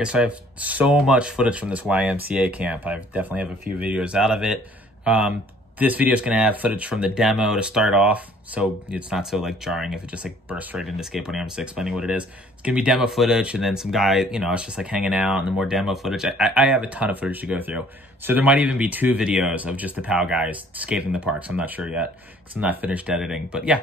Okay, so I have so much footage from this YMCA camp. I definitely have a few videos out of it. Um, this video is going to have footage from the demo to start off, so it's not so like jarring if it just like bursts right into Skateboarding I'm just explaining what it is. It's going to be demo footage, and then some guy, you know, it's just like hanging out, and then more demo footage. I, I have a ton of footage to go through, so there might even be two videos of just the POW guys skating the parks. I'm not sure yet because I'm not finished editing, but yeah,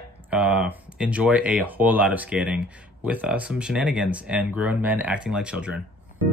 uh, enjoy a whole lot of skating with uh, some shenanigans and grown men acting like children. All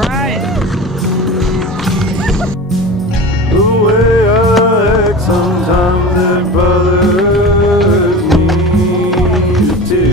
right. The way I act sometimes it bothers me to.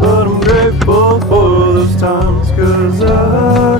But I'm grateful for those times cause I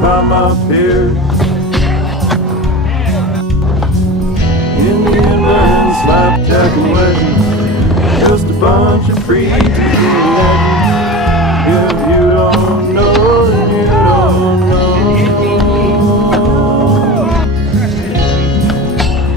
understood by my peers. Indian man, slapjack and just a bunch of free. If you don't know, then you don't know.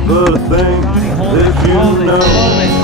But I think that you know.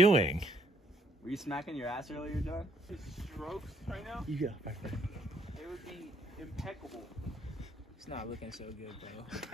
Doing? Were you smacking your ass earlier, John? strokes right now, Yeah. it would be impeccable. It's not looking so good, bro.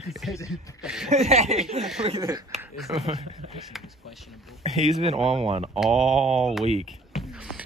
Look at This questionable. He's been on one all week.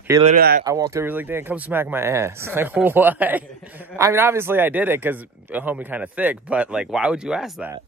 He literally, I, I walked over, he's like, Dan, come smack my ass. Like, what? I mean, obviously I did it because the homie kind of thick, but like, why would you ask that?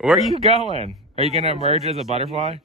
Where are you going? Are you going to emerge as a butterfly?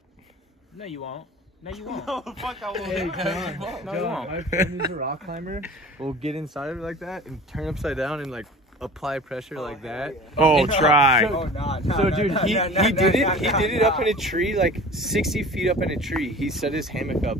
No, you won't. No, you won't. No, fuck, I won't. Hey, John, No, you John, won't. my friend is a rock climber. We'll get inside of it like that and turn upside down and like apply pressure oh, like that. Oh, try. Oh, nah, nah, So, nah, dude, nah, he, nah, he nah, did nah, it. He nah, did it up nah. in a tree, like 60 feet up in a tree. He set his hammock up,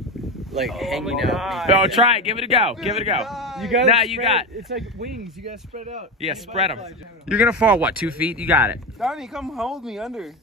like oh hanging out. Oh, try it. Give it a go. Oh Give it a go. You got Nah, you got- It's like wings. You gotta spread out. Yeah, spread them. You're going to fall, what, two feet? You got it. Donnie, come hold me under.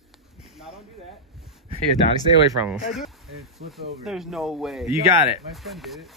Yeah, Donnie, stay away from him. And flip over. There's no way. You got it. My friend did it.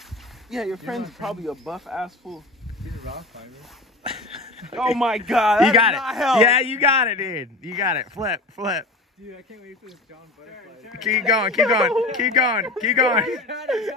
Yeah, your friend's friend. probably a buff ass fool. He's a rock climber. Oh my god, that You got does not it. Yeah, you got it, dude. You got it. Flip, flip. Dude, I can't wait for this John Butterfly. Keep going, keep going, keep going, keep going.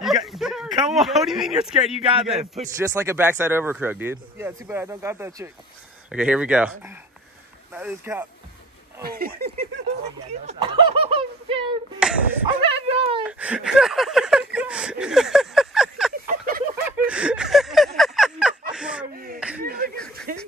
You got, come on, what do you mean you're scared? You got this. It's just like a backside over crook, dude. Yeah, too bad I don't got that trick. Okay, here we go. That is cap.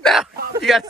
No, you got.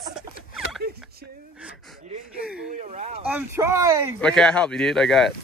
I'm trying. Okay, I help you, dude. I got. it.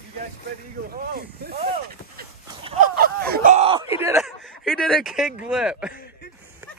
Oh, he did a he did a kick flip.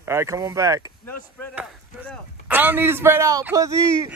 All right, come on back. No, spread out, spread out. I don't need to spread out, pussy.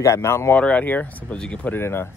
We got mountain water out here. Sometimes you can put it in a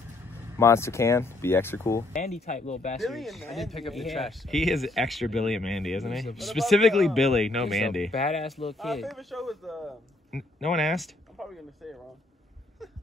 monster can. Be extra cool. Andy type little bastard. Billy and I did pick up the Yeah. trash. He is extra Billy and Mandy, isn't he? What about, Specifically uh, Billy, no He's Mandy. a badass little kid. My kid. favorite show is uh, No one asked. I'm probably gonna say it wrong.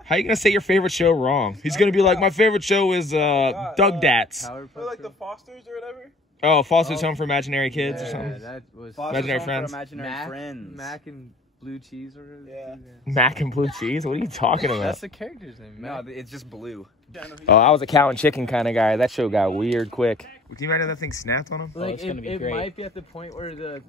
How are you gonna say your favorite show wrong? He's gonna be like, my favorite show is uh, Doug Dats. Power Or like the Fosters or whatever. Oh, Foster's Home for Imaginary Kids or Yeah, something. that was Imaginary Home for friends. Imaginary Mac, friends. Mac and blue cheese or. Yeah. Mac and blue cheese. What are you talking about? That's the character's name. No, it's just blue. Yeah, I know who Oh, I was a cow and chicken kind of guy. That show got weird quick. Do you imagine that thing snapped on him? Oh, Like it's it, gonna be it great. might be at the point where the,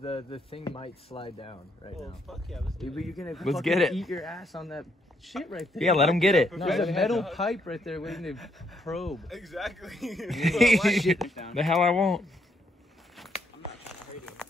the, the thing might slide down right Oh, now. fuck yeah, let's do But you can Let's get it. eat your ass on that shit right there. Yeah, let him get it. No, there's a metal pipe right there waiting to probe. Exactly. the hell I won't.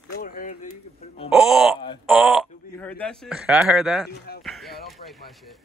Don't hurt it. You can put him on. Oh, oh! You heard that shit? I heard that. Yeah, don't break my shit.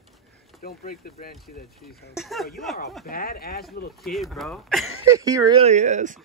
Don't break the branch to that tree. Bro, you are a badass little kid, bro. he really is.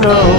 Know.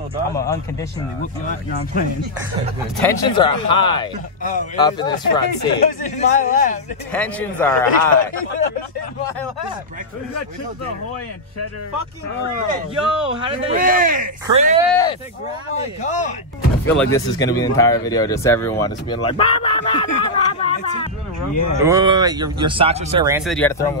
I'm gonna unconditionally whoop your ass. No, I'm playing. Tensions are high oh, up in this front seat. in my lap. Tensions are high. in my lap. We got Chips Ahoy and cheddar. Fucking Chris. Yo, how did they? Chris! Oh my god. I feel like this is gonna be the entire video, just everyone just being like, bah, bah, bah, bah, bah, bah, bah. Yeah. Wait, wait, wait, your, your socks were so rancid, you had to throw them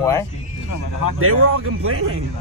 away? They were all complaining.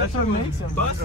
That's what makes him. bust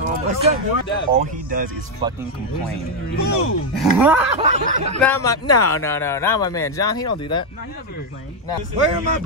All he does is fucking complain. not my, no, no, no, not my man John. He don't do that. Nah, he doesn't complain. Where am I?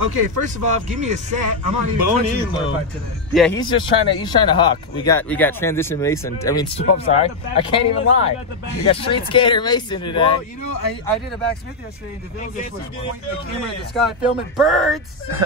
Okay, first of all, give me a set. I'm not even touching the core pipe today. Yeah, he's just trying to, he's trying to huck. We got, we got transition Mason. I mean, I'm sorry, I can't even lie. We got street skater Mason today. Well, you know, I, I did a backsmith yesterday, and DeVille just was pointing the camera at the sky, filming birds.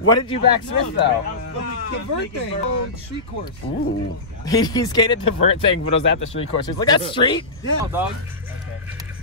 what did you backsmith though? Uh, The bird thing, oh, street course. Ooh. He, he skated the vert thing, but it was at the street course. He was like, that's street. Oh, dog.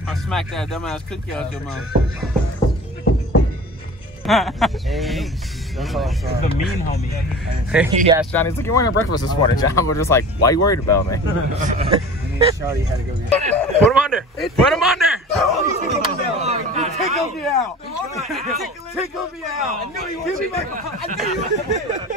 I smacked that dumbass cookie out your mouth. The mean homie. he asked John, he's like, you're wearing a breakfast this morning, John. We're just like, why are you worried about me? Put him under. Put him under. Tickle me out. Tickle me out. I knew he was. I knew he was.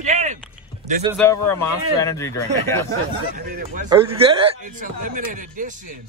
Get him! This is over a monster energy drink, I guess. oh, did you get it? It's a limited edition.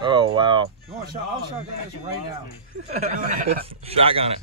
Oh, wow. You want a shot? I'll shotgun this right now. Shotgun it.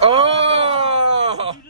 Oh!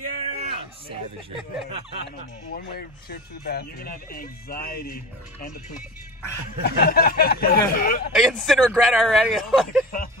One way trip to the bathroom. You're gonna have anxiety and the poop. I can sit and regret already.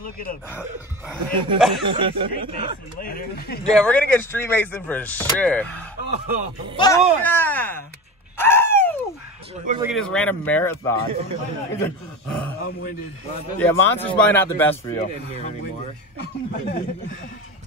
Look at him. Yeah, later. yeah, we're gonna get Street Mason for sure. Oh, Fuck yeah! Oh! Looks like he just ran a marathon. I'm winded. yeah, Monster's probably not the best for you.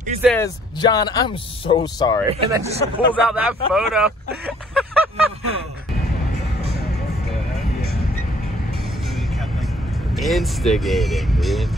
Anymore. He says, John, I'm so sorry. And then just pulls out that photo. Instigating, dude.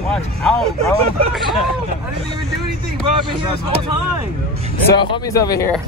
Watch out, bro. I didn't even do anything, bro. I've been here this whole time. So homie's over here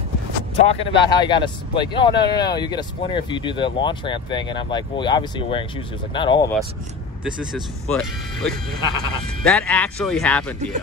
talking about how you got to like, oh no no no, you get a splinter if you do the launch ramp thing, and I'm like, well, obviously you're wearing shoes. He was like, not all of us. This is his foot. Look, that actually happened to you.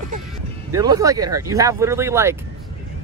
It looked like it hurt. You have literally like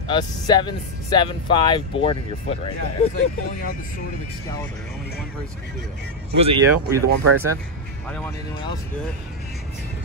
a seven seven five board in your foot right Yeah, there. it's like pulling out the sword of Excalibur. Only one person can do it. Was it you? Were you the one person? I didn't want anyone else to do it.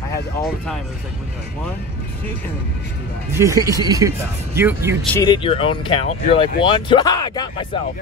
I had it all the time. It was like when you're like one, two, and just do that. you, you you cheated your own count. You're like one, two, ah, I got myself.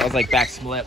I was like back split.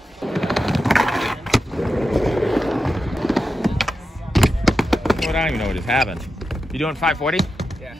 I don't even know what just happened. You doing 540? Yeah.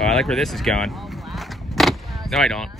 Oh, I like where this is going. Oh, no, I don't.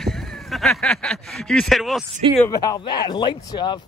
you said we'll see about that. Light shove.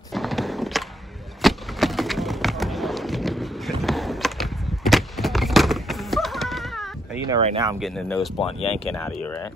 You know right now I'm getting a nose blunt yanking out of you, right?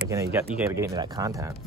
You're gonna, you, got, you gotta get me that content.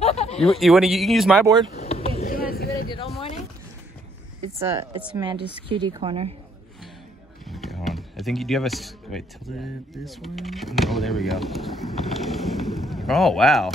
Uh, you, you wanna you can use my board? Do you want to see what I did all morning? It's a it's Amanda's cutie corner. Okay, hold on. I think you do have a s- wait. Tilt it this way. Oh, there we go. Oh wow.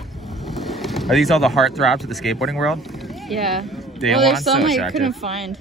Are these all the heartthrobs of the skateboarding world? Yeah. Damn, well, well, there's some so I attractive. couldn't find,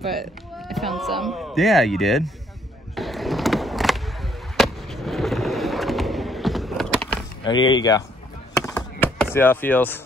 but I found some. Yeah, you did. Oh, here you go. See how it feels.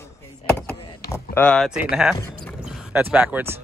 Uh, it's eight and a half. That's backwards.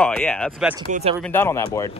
Oh yeah, that's the best tickle that's ever been done on that board.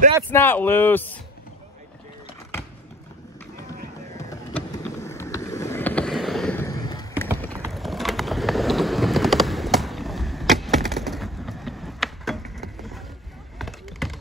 That's not loose.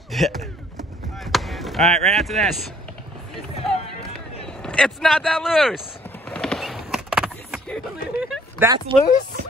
All right, right after this. It's not that loose. That's loose?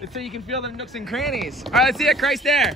It's so you can feel the nooks and crannies. All right, let's see it, Christ there.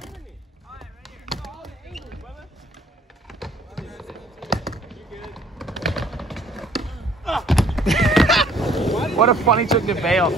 what a funny trick to fail.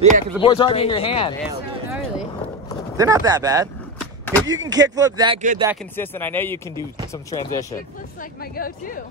Yeah, because the board's already in your hand. They're not that bad. If you can kickflip that good, that consistent, I know you can do some transition. Looks like my go-to.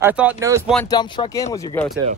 I thought nose blunt dump truck in was your go-to.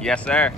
Yes, sir.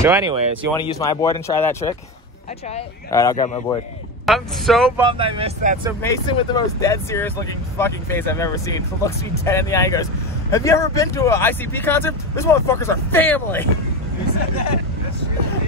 So anyways, you want to use my board and try that trick? I try it. All right, I'll grab my board. I'm so bummed I missed that. So Mason, with the most dead serious looking fucking face I've ever seen, looks me dead in the eye and goes, "Have you ever been to an ICP concert? These motherfuckers are family." Who said that?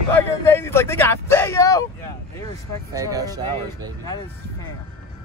Fucking amazing. Like, they got Faygo. Yeah, they respect each Faygo other. showers, They- baby. That is fam.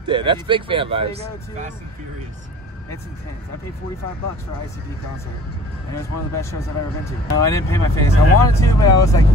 Dude, that's big fan vibes. Fast and Furious. It's intense. I paid 45 bucks for an ICP concert. And it was one of the best shows I've ever been to. No, I didn't pay my face. I wanted to, but I was like,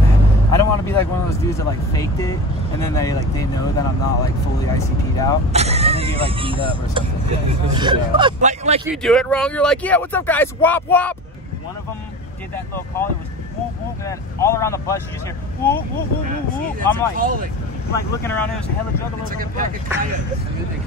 I don't want to be like one of those dudes that like faked it, and then they like they know that I'm not like fully ICP'd out, and then you like beat up or something. So, Like, like you do it wrong. You're like, yeah, what's up, guys? Wop wop. One of them did that little call. It was whoop whoop, and then all around the bus you just hear whoop whoop whoop whoop whoop. I'm like, I'm like looking around. It was hella juggalos. It's like a pack of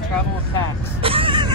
they travel with packs.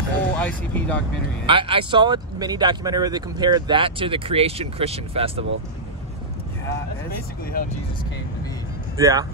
Whole ICP documentary. I, I saw a mini documentary where they compared that to the Creation Christian Festival. Yeah, That's basically how Jesus came to be. Yeah.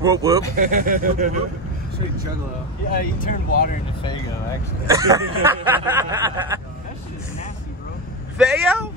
Whoop whoop. Straight juggalo. Yeah, he turned water into Faygo, actually. That shit is nasty, bro. Theo?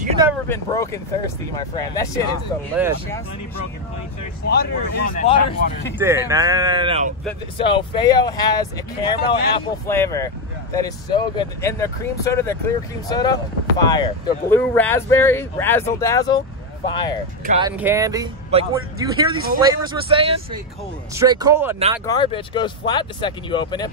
Yeah. You never been broken thirsty, my friend. That shit is delicious. Plenty broken, plenty thirsty. Water is water. Dude, no, no, no, no, no. The- the- so Faygo has a caramel apple flavor that is so good, and the cream soda, the clear cream soda, fire. The blue raspberry, oh, razzle dazzle, fire. Cotton candy, like what? Do you hear these flavors we're saying? Straight cola. Straight cola, not garbage. Goes flat the second you open it,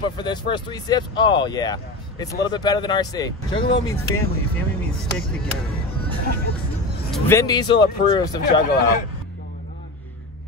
but for those first three sips, oh yeah, it's a little bit better than RC. Juggalo means family. Family means stick together. Vin Diesel approves of Juggalo.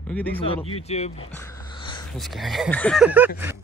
Look at these little. YouTube. This guy.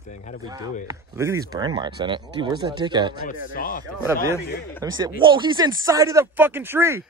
Thing. How did we do it? Look at these burn marks on it. Dude, where's that dick at? Oh, it's soft. What up, dude? Let me see it. Whoa, he's inside of the fucking tree.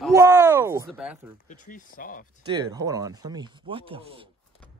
Whoa. the bathroom. The tree's soft. Dude, hold on. Let me. What the? F-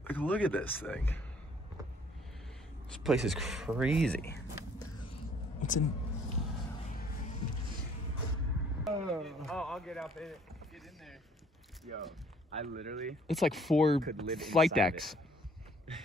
like, look at this thing. This place is crazy. It's in. Oh, I'll get up in it. Get in there. Yo, I literally It's like four could live flight inside decks.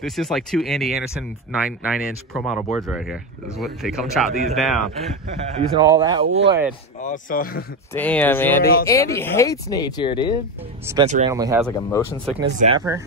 This is like two Andy Anderson nine nine inch pro model boards right here. This is what they come chop these down. Using all that wood. Also, Damn, This is where Andy. Andy coming from. hates nature, dude. Spencer randomly has like a motion sickness zapper.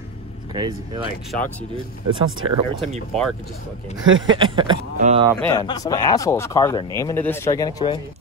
Crazy. It like shocks you, dude. That sounds terrible. Every time you bark, it just fucking. uh, man, some assholes carved their name into this gigantic tray.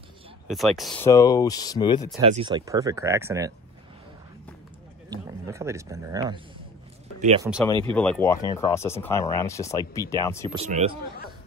It's like so smooth. It has these like perfect cracks in it. Mm-hmm. Look how they just bend around. But yeah, from so many people like walking across this and climb around, it's just like beat down, super smooth.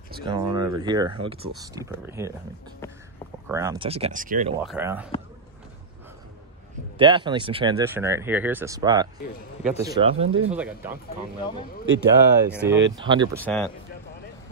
What's going on over here? Oh, look, it's a little steep over here. I mean, walk around. It's actually kind of scary to walk around. Definitely some transition right here. Here's the spot. You got this drop in, dude? feels like a Donkey Kong level. It does, dude. Hundred percent.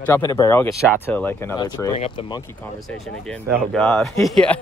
Jump in a barrel, I'll get shot to like another Not to bring up the monkey conversation again. Oh uh, god, yeah,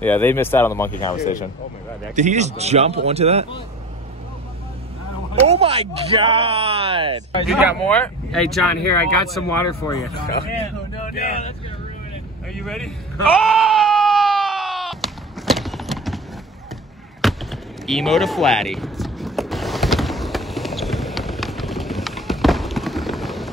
yeah. They missed out on the monkey conversation. Oh my god. Did he just jump onto that? Oh my god! You got more? Hey John, here I got some water for you. No, no, no, that's gonna ruin it. Are you ready? Oh! Emo to Flatty.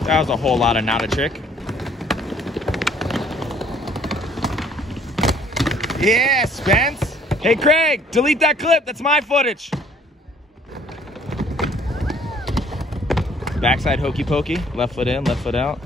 That was a whole lot of not a trick. Yeah, Spence. Hey, Craig, delete that clip. That's my footage. Backside hokey pokey. Left foot in, left foot out.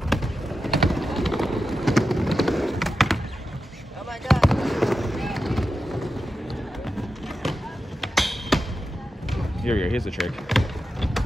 Oh my God. Here we go. Here's the trick.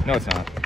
No, it's not.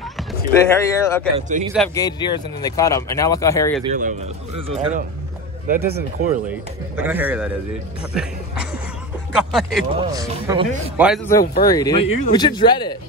The hairy ear. Okay, so he used to have gauged ears, and then they cut him, and now look how hairy his earlobe is. I don't. That doesn't correlate. Look how hairy that is, dude. Why is it so furry, dude? We should dread it.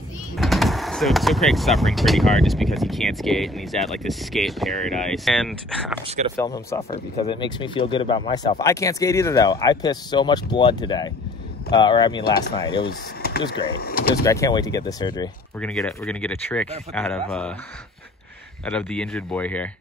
So, so Craig's suffering pretty hard just because he can't skate and he's at like this skate paradise. And I'm just gonna film him suffer because it makes me feel good about myself. I can't skate either though. I pissed so much blood today, uh, or I mean last night. It was it was great. It was, I can't wait to get this surgery. We're gonna get a we're gonna get a trick out of uh, out of the injured boy here.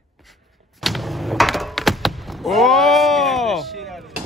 Oh!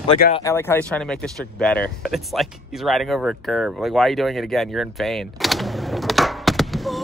Like I, I like how he's trying to make this trick better. But it's like he's riding over a curb. Like why are you doing it again? You're in pain.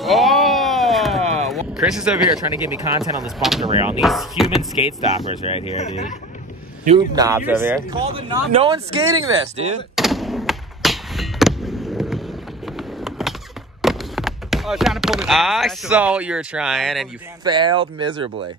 Oh! Chris is over here trying to get me content on this bumper rail on these human skate stoppers right here, dude. Noob knobs over here. Call the knob. No one's skating this, dude. Was trying to pull the. I saw what you were trying and you failed miserably.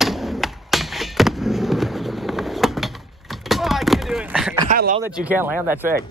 Oh, I can't do it. I love that you can't land that trick.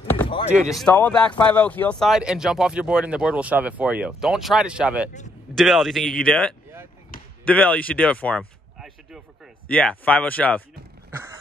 Dude, just stall it back 5 heel side and jump off your board and the board will shove it for you. Don't try to shove it. DeVille, do you think you can do it? Yeah, I think DeVille, you should do it for him. I should do it for Chris. Yeah, 5 shove.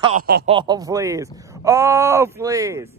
Oh, please. Oh, please.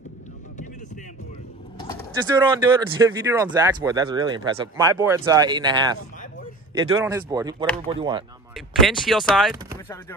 Give me the stand board. Just do it on, do it. If you do it on Zach's board, that's really impressive. My board's uh, eight and a half. Yeah, do it on his board, whatever board you want. Pinch heel side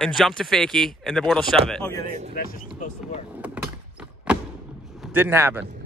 and jump to fakie, and the board will shove it. Oh yeah, that's just supposed to work. Didn't happen.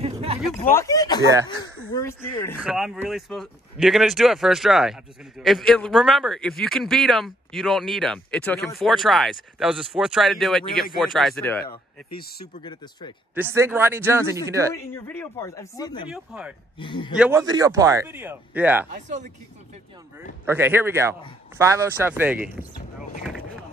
Did you block it? Yeah. Worst dude. So I'm really supposed. You're gonna just do it first try. I'm just gonna do it. If it, remember, if you can beat him, you don't need him. It took him four tries. That was his fourth try to do it. You get four tries to do it. If he's super good at this trick. Just think Rodney Jones, and you can do it. It. In your video parts. I've what seen them. video part? Yeah, what video part? Video. Yeah. I saw the kick from 50 on Vert. Okay, here we go. Oh. Five oh O shove figgy. I don't think I can do it on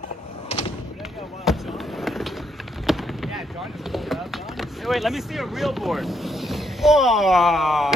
this. But I got wild John. Yeah, John just pulled it up. Wait, let me see a real board. I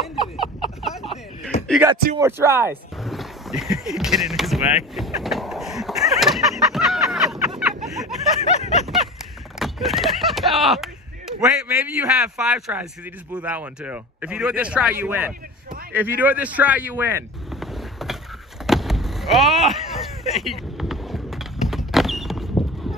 landed it. I landed it. you got two more tries. Get in his way. Oh, wait, maybe you have five tries because he just blew that one too. If oh, you do it this try, you win. If you do it this try, you win. Oh!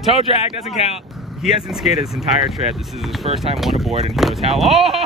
Toe drag doesn't count. He hasn't skated this entire trip. This is his first time on a board, and he knows how. Oh!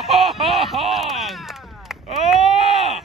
Oh!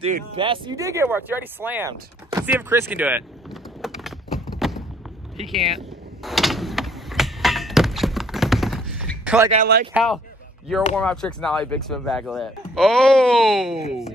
Dude, best. You did get worked. You already slammed. Let's see if Chris can do it. He can't. like I like how your warm up trick's not like big swim back lip. Oh!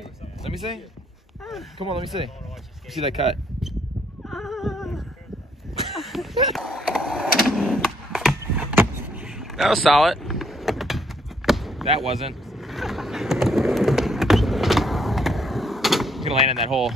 Let me see. Come on, let me see. See that cut? That was solid. That wasn't. He's gonna land in that hole.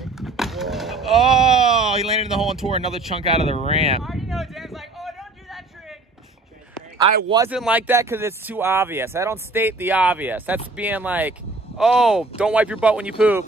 Oh, he landed in the hole and tore another chunk out of the ramp. I wasn't like that because it's too obvious. I don't state the obvious. That's being like, oh, don't wipe your butt when you poop.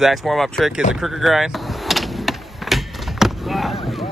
Zach's warm-up trick is a crooked grind.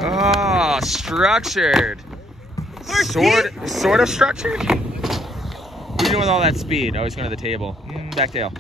Oh, structured. Sort, sort of structured. What are you doing with all that speed? Oh, he's going to the table. Mm, back tail.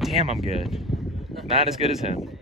Damn, I'm good. Not as good as him.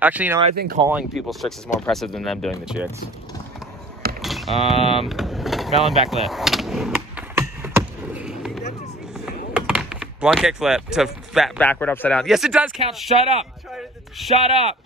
Actually, you know. I think calling people's tricks is more impressive than them doing the tricks. Um, melon back lip. One kick flip to back, backward upside down. Yes, it does count. Shut up. Shut up.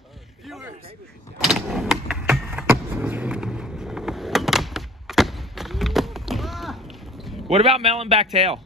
What about melon back tail?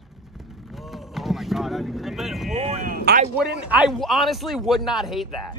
I wouldn't. I honestly would not hate that.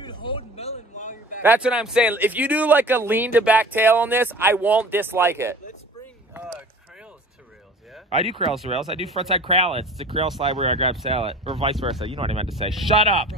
That's what I'm saying. If you do like a lean to back tail on this, I won't dislike it. I do crails to rails. I do frontside crowlets. It's a crail slide where I grab salad, or vice versa. You know what I meant to say. Shut up.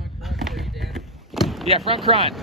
Yeah, front crunch.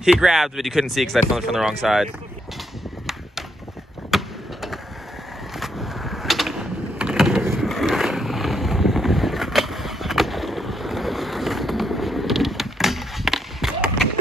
He grabbed, but you couldn't see because I filmed it from the wrong side.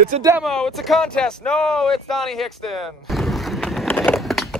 It's a demo. It's a contest. No, it's Donnie Hickston.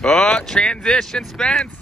Oh, transition, Spence.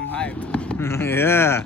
I'm hyped. yeah.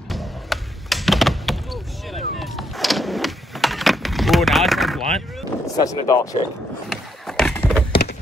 Ooh, now it's more adult trick.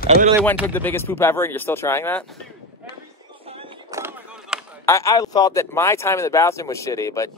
I literally went and took the biggest poop ever, and you're still trying that? I, I thought that my time in the bathroom was shitty, but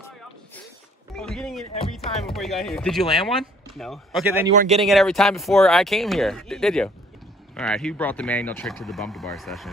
I was getting it every time before you got here. did you land one? No. Okay, then you weren't getting it every time before I came here, did you? All right, who brought the manual trick to the bump to bar session?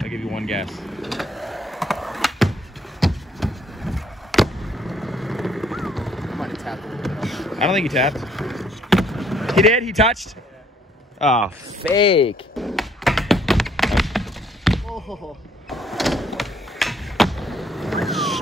I'll give you one guess. I don't think he tapped. He did? He touched? Oh, fake. Oh.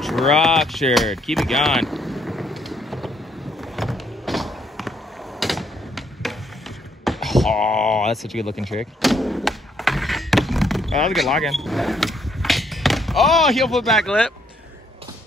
Structured. Keep it going. Oh, that's such a good looking trick. Oh, that was a good login. Oh, heel flip back lip.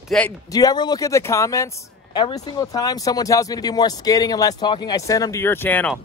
Do you ever look at the comments? Every single time someone tells me to do more skating and less talking, I send them to your channel.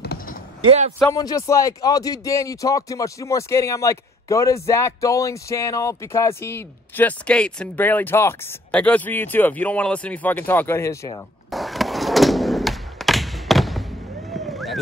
Yeah, if someone just like, oh, dude, Dan, you talk too much, do more skating. I'm like, go to Zach Doling's channel because he just skates and barely talks. That goes for you too. If you don't want to listen to me fucking talk, go to his channel. That's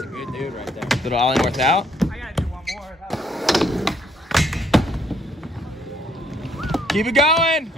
a good dude right there. Little Ollie North out. I gotta do one more. Keep it going.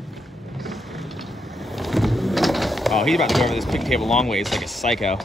Oh, he's about to go over this pig table long ways like a psycho.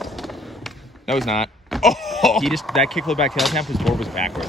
No, he's not. Oh, he just that kickflip back tail tap. His board was backwards.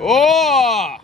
Oh,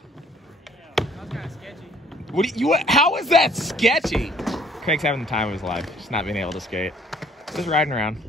That was kind of sketchy. what? Do you, what? How is that sketchy? Craig's having the time of his life, just not being able to skate. Just riding around.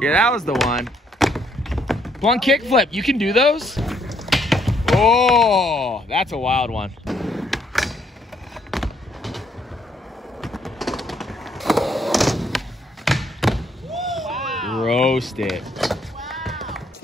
Yeah, that was the one. Blunt kickflip. You can do those? Oh, that's a wild one. Roast it.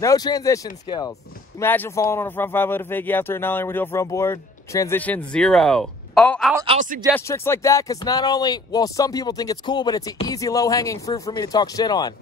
No transition skills. Imagine falling on a front five load of figgy after a nine wheel front board. Transition zero. Oh, I'll, I'll suggest tricks like that because not only, well, some people think it's cool, but it's an easy low hanging fruit for me to talk shit on.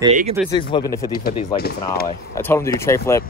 Yeah, you can 360 flip into 50 50s like it's an ollie. I told him to do tray flip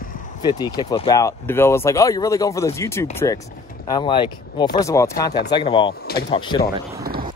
50 kickflip out. Deville was like, "Oh, you're really going for those YouTube tricks." I'm like, "Well, first of all, it's content. Second of all, I can talk shit on it."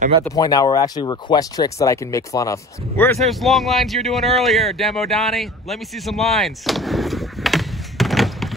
I'm at the point now where I actually request tricks that I can make fun of. Where's those long lines you were doing earlier, Demo Donnie? Let me see some lines.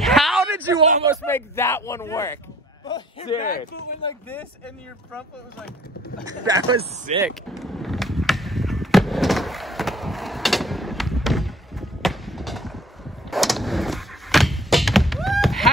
How did you almost make that one work? Your Dude. back foot went like this, and your front foot was like. That was sick.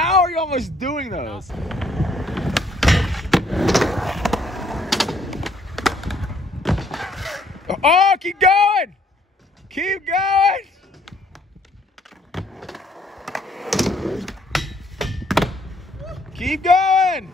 How are you almost doing those? Oh, keep going! Keep going! Keep going!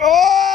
Oh!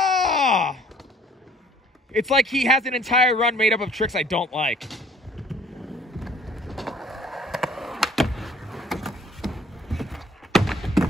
It's like he has an entire run made up of tricks I don't like.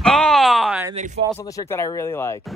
Oh, and then he falls on the trick that I really like.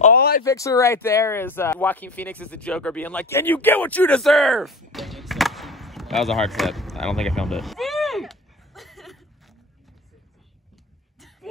All I picture right there is uh, Joaquin Phoenix as the Joker being like, "Can you get what you deserve?" That was a hard flip. I don't think I filmed it.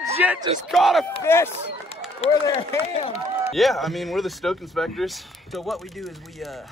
legit just caught a fish with her ham. Yeah, I mean, we're the Stoke inspectors. So what we do is we uh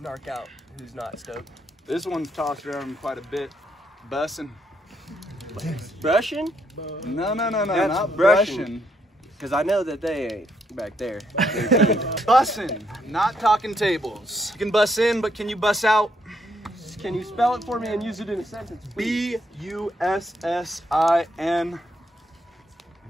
narc out who's not stoked. This one's tossed around quite a bit. Bussing. Brushing? No, no, no, no, That's not brushing. Because I know that they ain't back there. Bussing, not talking tables. You can bus in, but can you bus out? Can you spell it for me and use it in a sentence, please? B U S S I N.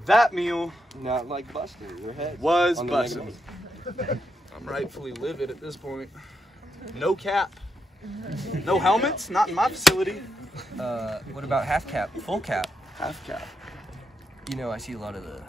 That meal Not like Buster, your head. was On the bussin'. negative. I'm rightfully livid at this point. No cap. No helmets, not in my facility. Uh, what about half cap? Full cap? Half cap. You know, I see a lot of the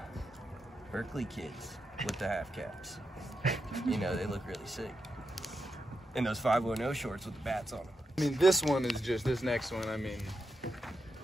Berkeley kids with the half caps. You know, they look really sick. And those 510 shorts with the bats on them. I mean, this one is just this next one. I mean,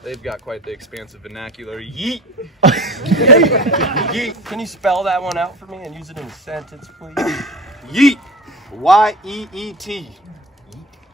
they've got quite the expansive vernacular. Yeet. Yeet. Can you spell that one out for me and use it in a sentence, please? Yeet. Y E E T.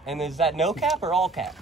And is that no cap or all cap?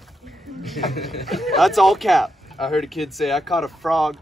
That's all cap. I heard a kid say, I caught a frog,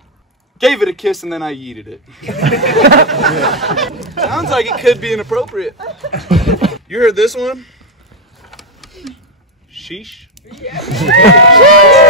gave it a kiss, and then I yeeted it. Sounds like it could be inappropriate. You heard this one? Sheesh.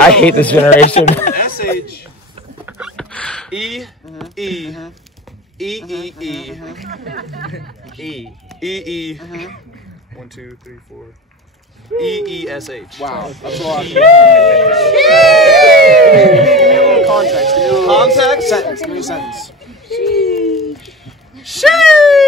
I hate this generation. S H E E E E E E E E one two three four E E S H. Wow, that's a lot. Context. Give me a little Context? Sentence. Give me a sentence.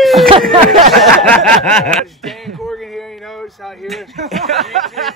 Dan Corrigan here, you know, just out here. 18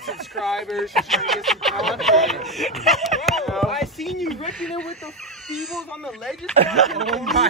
subscribers, just trying to get some content. Bro, I seen you ripping it with the feebles on the ledges, oh bro. Oh my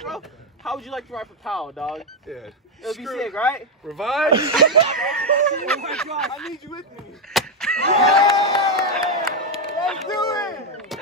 bro. How would you like to ride for Powell, dog? Yeah. It would be sick, right? Revive. oh my god, I need you with me. Let's do it!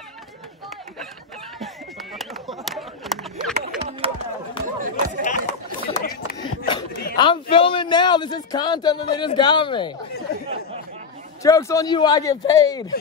I'm filming now. This is content that they just got me. Joke's on you, I get paid.